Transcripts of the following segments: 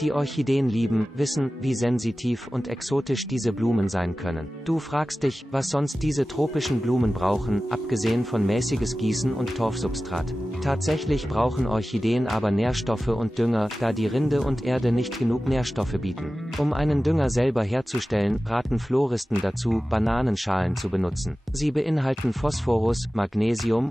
die Orchideen lieben, wissen, wie sensitiv und exotisch diese Blumen sein können. Du fragst dich, was sonst diese tropischen Blumen brauchen, abgesehen von mäßiges Gießen und Torfsubstrat. Tatsächlich brauchen Orchideen aber Nährstoffe und Dünger, da die Rinde und Erde nicht genug Nährstoffe bieten. Um einen Dünger selber herzustellen, raten Floristen dazu, Bananenschalen zu benutzen. Sie beinhalten Phosphorus, Magnesium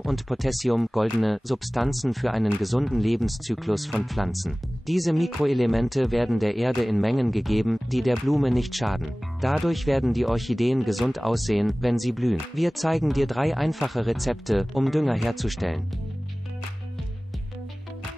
und Potassium, goldene Substanzen für einen gesunden Lebenszyklus von Pflanzen. Diese Mikroelemente werden der Erde in Mengen gegeben, die der Blume nicht schaden. Dadurch werden die Orchideen gesund aussehen, wenn sie blühen. Wir zeigen dir drei einfache Rezepte, um Dünger herzustellen.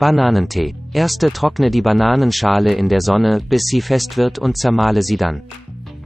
Bananentee. Erste trockne die Bananenschale in der Sonne, bis sie fest wird und zermahle sie dann.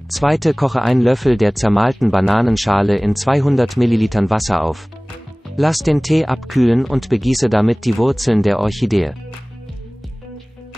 Zweite koche ein Löffel der zermahlten Bananenschale in 200 Millilitern Wasser auf. Lass den Tee abkühlen und begieße damit die Wurzeln der Orchidee.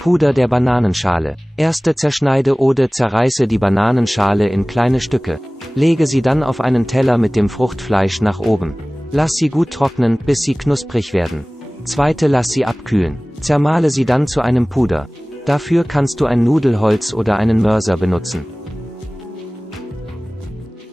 Puder der Bananenschale. Erste zerschneide oder zerreiße die Bananenschale in kleine Stücke. Lege sie dann auf einen Teller mit dem Fruchtfleisch nach oben. Lass sie gut trocknen, bis sie knusprig werden. Zweite lass sie abkühlen. Zermahle sie dann zu einem Puder. Dafür kannst du ein Nudelholz oder einen Mörser benutzen.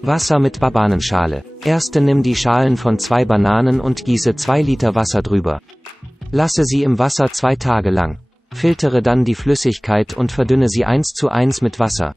Wasser mit Bananenschale. Erste nimm die Schalen von zwei Bananen und gieße zwei Liter Wasser drüber. Lasse sie im Wasser zwei Tage lang. Filtere dann die Flüssigkeit und verdünne sie eins zu eins mit Wasser.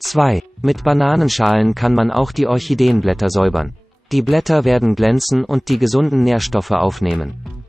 2. Mit Bananenschalen kann man auch die Orchideenblätter säubern. Die Blätter werden glänzen und die gesunden Nährstoffe aufnehmen.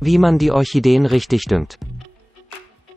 Wie man die Orchideen richtig düngt.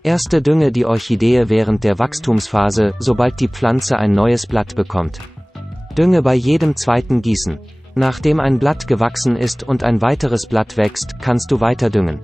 Erste dünge die Orchidee während der Wachstumsphase, sobald die Pflanze ein neues Blatt bekommt. Dünge bei jedem zweiten Gießen. Nachdem ein Blatt gewachsen ist und ein weiteres Blatt wächst, kannst du weiter düngen.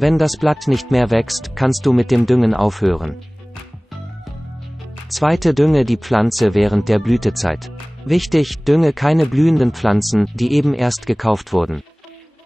Wenn das Blatt nicht mehr wächst, kannst du mit dem Düngen aufhören. Zweite Dünge die Pflanze während der Blütezeit. Wichtig, dünge keine blühenden Pflanzen, die eben erst gekauft wurden.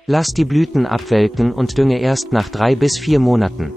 Lass die Blüten abwelken und dünge erst nach drei bis vier Monaten.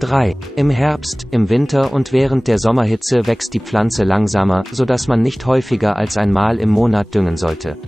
3. Im Herbst, im Winter und während der Sommerhitze wächst die Pflanze langsamer, sodass man nicht häufiger als einmal im Monat düngen sollte.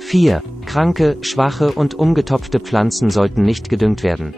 4. Kranke, schwache und umgetopfte Pflanzen sollten nicht gedüngt werden.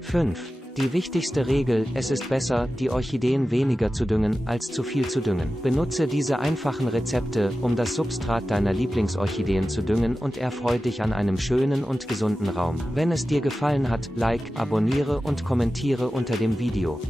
5. Die wichtigste Regel, es ist besser, die Orchideen weniger zu düngen, als zu viel zu düngen. Benutze diese einfachen Rezepte, um das Substrat deiner Lieblingsorchideen zu düngen und erfreue dich an einem schönen und gesunden Raum. Wenn es dir gefallen hat, like, abonniere und kommentiere unter dem Video.